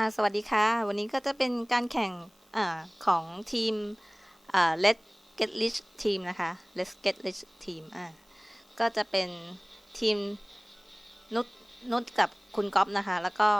่าสวัสดีค่ะ วันนี้ก็จะเป็นการแข่งอาของทีมอ่า Let's Get Rich Team นะคะ Let's Get Rich Team อ่าก็จะเป็นทีมนุชนุชกับคุณก๊อฟนะคะ แล้วก็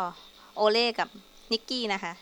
โอเล่กับนิกกี้นะคะ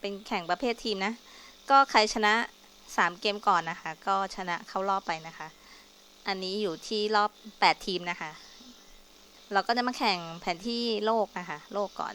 เป็นแข่งประเภททีมนะ ก็ใครชนะ 3 เกมก่อนนะคะ ก็ชนะเข้ารอบไปนะคะ อันนี้อยู่ที่รอบ 8 ทีมนะคะ เราก็จะมาแข่งแผนที่โลกนะคะ โลกก่อน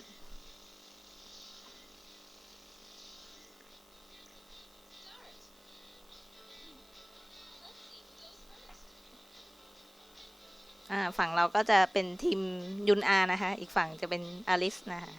อ่าฝั่งเราก็จะเป็นทีมยุนอานะคะอีกฝั่งจะเป็นอาริสนะคะ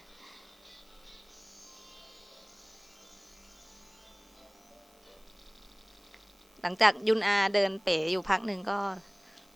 หลังจากยุนอาเดินเป๋อยู่พักหนึ่งก็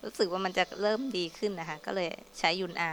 รู้สึกว่ามันจะเริ่มดีขึ้นนะคะ ก็เลยใช้ยุนอา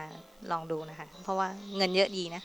ลองดูนะคะ เพราะว่าเงินเยอะดีนะ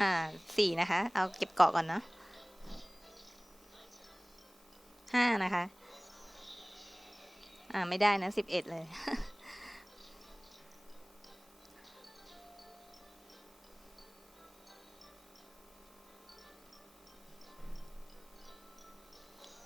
อ่าสี่นะคะ เอาเก็บเกาะก่อนเนาะ ห้านะคะ อ่าไม่ได้นะสิบเอ็ดเลย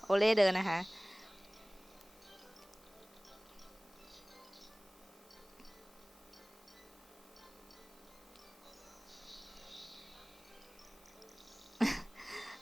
โอเล่เดินนะคะ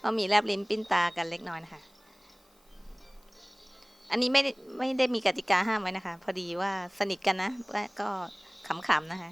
ก็มีแลบลิ้นปิ้นตากันเล็กน้อยนะคะ อันนี้ไม่ได้ไม่ได้มีกติกาห้ามไว้นะคะ พอดีว่าสนิทกันนะและก็ขำๆนะคะ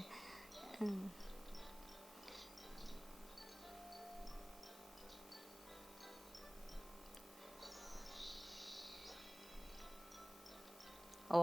โอ้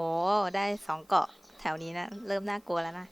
ได้สองเกาะแถวนี้นะ เริ่มน่ากลัวแล้วนะ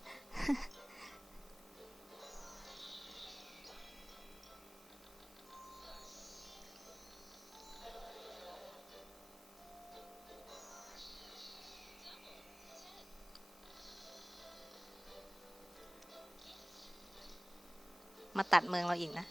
มาตัดเมืองเราอีกนะ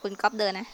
คุณก๊อฟเดินนะ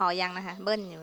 อ๋อยังนะคะ เบิ้ลอยู่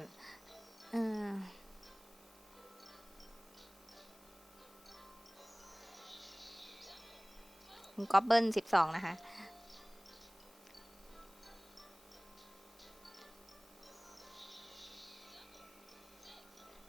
คุณก๊อฟเบิ้ลสิบสองนะคะ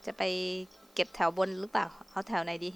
จะไป เก็บแถวบนหรือเปล่า เอาแถวไหนดี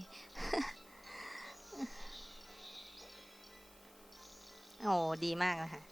โอ้ดีมากนะคะ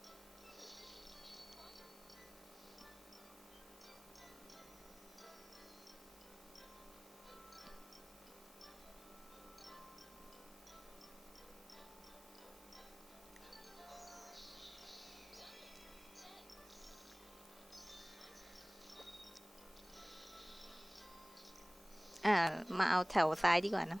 อ่า มาเอาแถวซ้ายดีกว่านะ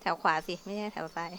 แถวขวาสิ ไม่ใช่แถวซ้าย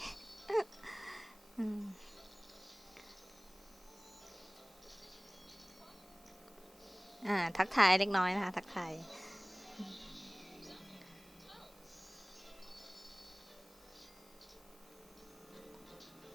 อ่า ทักทายเล็กน้อยนะคะ ทักทาย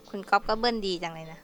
คุณก๊อฟก็เบิ้ลดีจังเลยนะ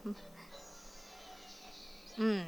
อืม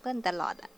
เบิ้ลตลอดอะ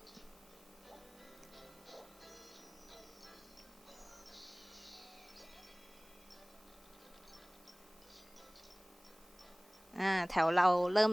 อ่า แถวเราเริ่ม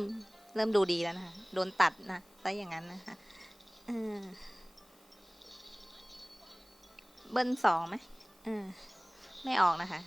เริ่มดูดีแล้วนะคะ โดนตัดนะซะอย่างนั้นนะคะเบิ้ลสองไหมไม่ออกนะคะ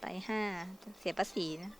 ไปห้าเสียภาษีนะ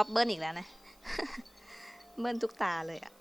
ก๊อฟเบิ้ลอีกแล้วนะ เบิ้ลทุกตาเลยอะ่ะ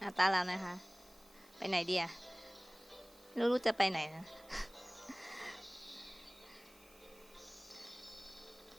ออะตาแล้วนะคะ ไปไหนดีอะไม่รู้จะไปไหนนะ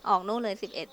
ออกนู่นเลยสิบเอ็ด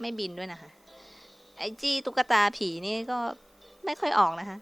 ไม่บินด้วยนะคะ ไอจี้ตุ๊กตาผีนี่ก็ไม่ค่อยออกนะคะ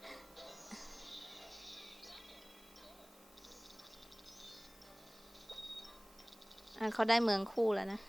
อะเขาได้เมืองคู่แล้วนะ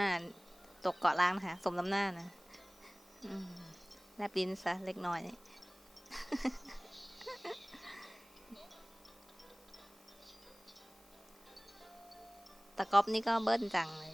่าตกเกาะล้างนะคะสมน้ำหน้านะแลบลิ้นซะเล็กน้อย ตะก๊อบนี่ก็เบิ้ลจังเลย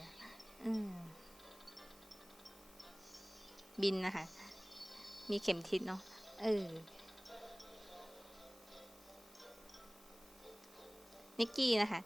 บินนะคะ มีเข็มทิศเนาะ เออ นิกกี้นะคะ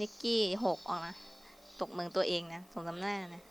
นิกกี้หกออกนะ ตกเมืองตัวเองนะสมน้ำหน้านะ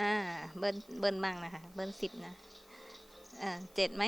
อ่า เบิ้ลเบิ้ลบ้างนะคะ เบิ้ลสิบนะเอ่าเจ็ดไหม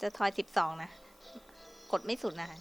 จะทอยสิบสองนะ กดไม่สุดนะคะ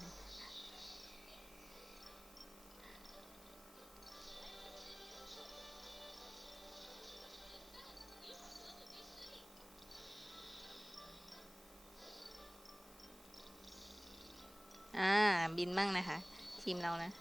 บินมั่งนะคะ ทีมเรานะ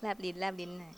แลบลิ้นแลบลิ้นหน่อย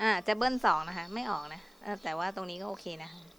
อ่าจะเบิ้ลสองนะคะ ไม่ออกนะแต่ว่าตรงนี้ก็โอเคนะคะ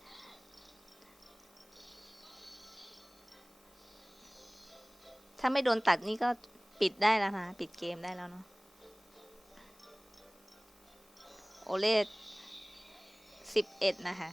ถ้าไม่โดนตัดนี่ก็ปิดได้แล้วนะ ปิดเกมได้แล้วเนาะโอเล่สิบเอ็ดนะคะ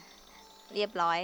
เรียบร้อย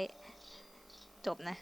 จบนะ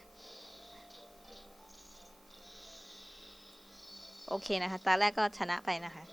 โอเคนะคะ ตาแรกก็ชนะไปนะคะ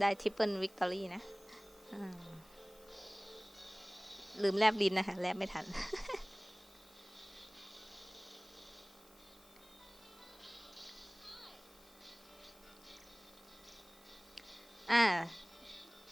ได้ทริปเปิลวิกตอรี่นะลืมแลบลิ้นนะคะ แลบไม่ทัน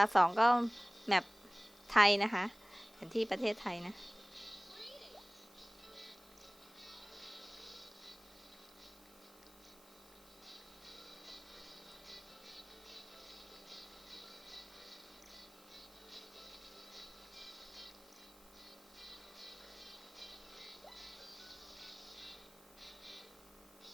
าสองก็แมปไทยนะคะแผนที่ประเทศไทยนะ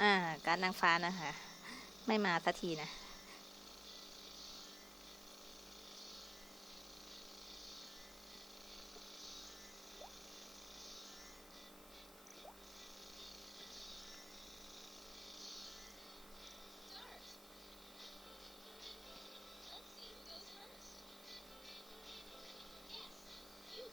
อ่า การนางฟ้านะคะไม่มาสักทีนะ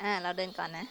อ่า เราเดินก่อนนะ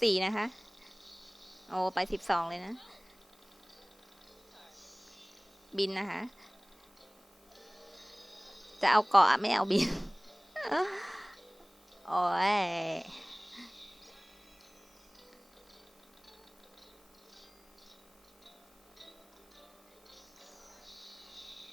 สี่นะคะ โอ้ไปสิบสองเลยนะ บินนะคะ จะเอาเกาะไม่เอาบิน โอ้ย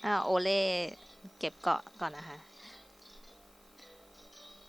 อ้าโอเล่เก็บเกาะก่อนนะคะ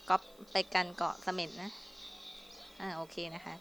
ก๊อปไปกันเกาะเสม็ดนะ อ่าโอเคนะคะ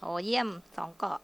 โอ้เยี่ยมสองเกาะ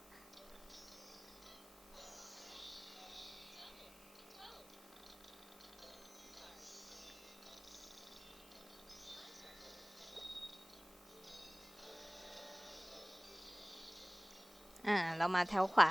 อ่า เรามาแถวขวา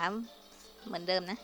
เหมือนเดิมนะ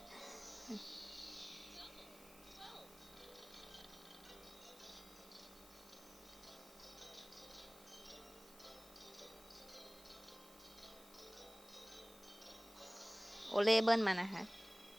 โอเล่เบิ้ลมานะคะ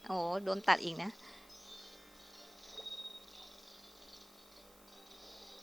โอ้โดนตัดอีกนะ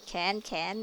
แขนแขน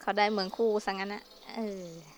เขาได้เมืองคู่สังงั้นนะเออ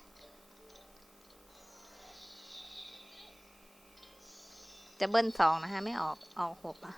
จะเบิ้ลสองนะคะไม่ออกออกหกอะ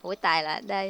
โอ้ยตายละได้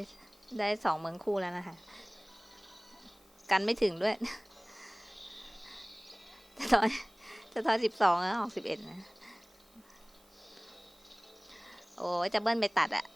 ได้สองเมืองคู่แล้วนะคะ กันไม่ถึงด้วย จะทอยจะทอยสิบสองแล้วออกสิบเอ็ดนะ โอ้ยจะเบิ้ลไปตัดอะ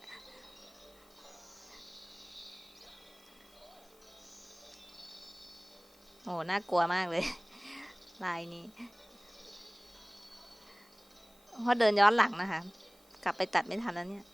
โอ้น่ากลัวมากเลย ลายนี้เพราะเดินย้อนหลังนะคะ กลับไปตัดไม่ทันแล้วเนี่ย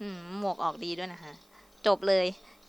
อืม หมวกออกดีด้วยนะคะ จบเลย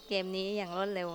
เกมนี้อย่างรวดเร็ว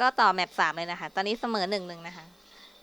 ก็ต่อแมปสามเลยนะคะ ตอนนี้เสมอหนึ่งหนึ่งนะคะ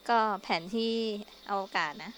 ก็แผนที่อวกาศนะ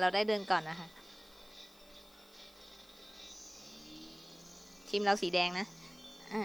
เราได้เดินก่อนนะคะ ทีมเราสีแดงนะอ่า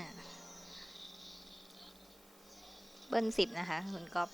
เบิ้ลสิบนะคะคุณก๊อฟ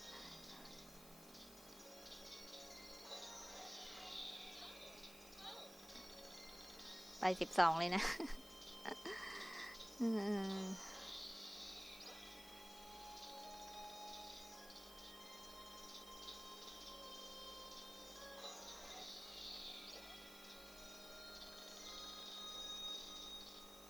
ไปสิบสองเลยนะ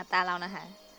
อืมอะตาเรานะคะ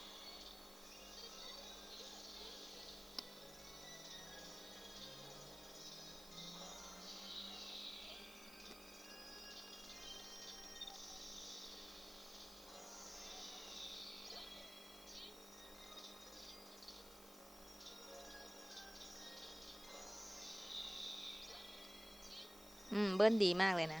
อืม เบิ้ลดีมากเลยนะ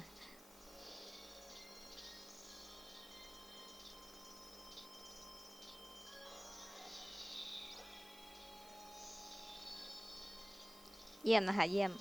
เยี่ยมนะคะ เยี่ยม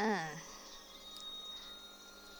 อ่า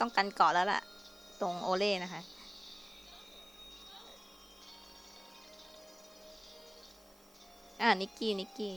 ต้องกันเกาะแล้วล่ะ ตรงโอเล่นะคะอ่านิกกี้ นิกกี้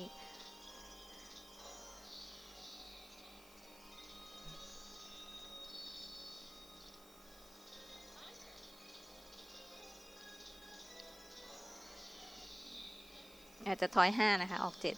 อาจจะทอยห้านะคะ ออกเจ็ด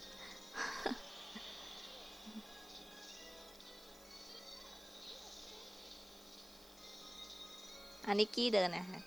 อันนี้กี้เดินนะคะ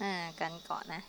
อ่ากันเกาะนะ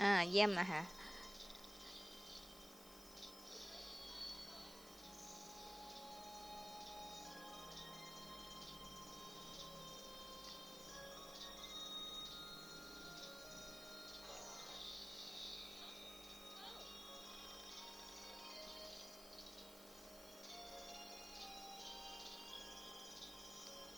อ่าเยี่ยมนะคะ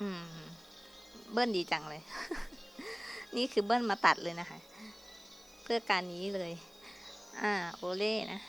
อืม เบิ้ลดีจังเลย นี่คือเบิ้ลมาตัดเลยนะคะ เพื่อการนี้เลย อ่า โอเล่นะ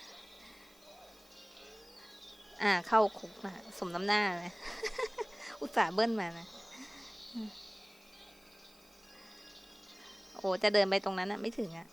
อ่า เข้าคุกนะสมน้ำหน้าเลยอุตส่าห์เบิ้ลมานะโอ้จะเดินไปตรงนั้นอะไม่ถึงอะ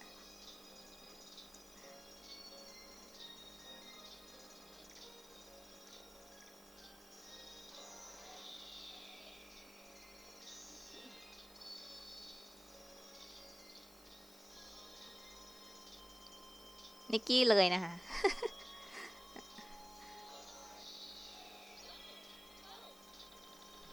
นิกกี้เลยนะคะ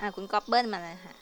อ่าคุณก๊อปเบิ้ลมาเลยค่ะ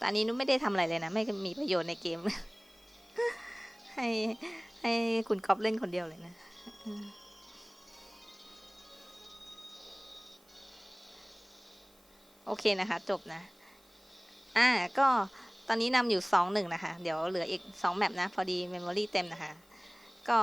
ตอนนี้นุ้ไม่ได้ทำอะไรเลยนะ ไม่มีประโยชน์ในเกม ให้ให้คุณก๊อปเล่นคนเดียวเลยนะโอเคนะคะ จบนะ อ่าก็ตอนนี้นำอยู่สองหนึ่งนะคะ เดี๋ยวเหลืออีกสองแมปนะ พอดีเมมโมรีเต็มนะคะ ก็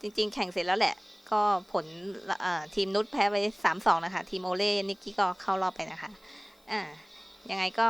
จริง ๆ แข่งเสร็จแล้วแหละ ก็ผลทีมนุชแพ้ไปสามสองนะคะ ทีมโอเล่นิกกี้ก็เข้ารอบไปนะคะ อ่า ยังไงก็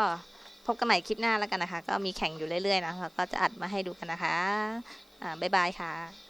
พบกันใหม่คลิปหน้าแล้วกันนะคะ ก็มีแข่งอยู่เรื่อยๆนะแล้วก็จะอัดมาให้ดูกันนะคะ อ่า บ๊ายบายค่ะ